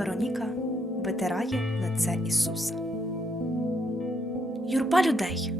Вероніка витирає лице Ісуса. Юрба людей.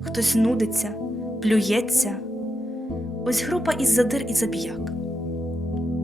Хтось нудиться, плюється. Ось група із задир і забіяк.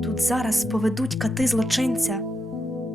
Тут зараз поведуть кати злочинця.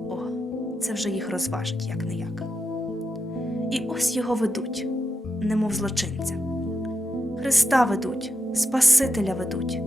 О, це вже їх розважить, як не як. І ось його ведуть, немов злочинця. Христа ведуть, Спасителя ведуть.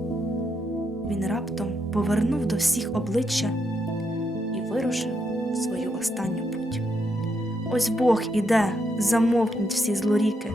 Він раптом повернув до всіх обличчя вирушив свою останню путь. Ось Бог іде, замовкнуть всі злоріки,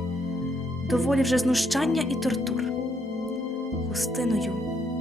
доволі вже знущання і тортур. Хустиною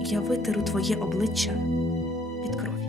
я витеру твоє обличчя від крові,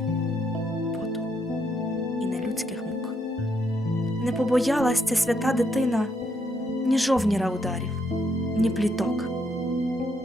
поту і нелюдських мук. Не побоялась ця свята дитина ні жовніра ударів, ні пліток.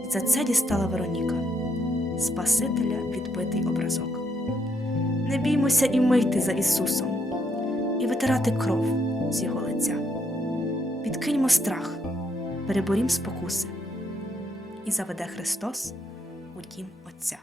І за це дістала Вероніка, Спасителя відбитий образок. Не біймося і мийти за Ісусом, і витирати кров з Його лиця. Відкиньмо страх, переборім спокуси, і заведе Христос у дім Отця.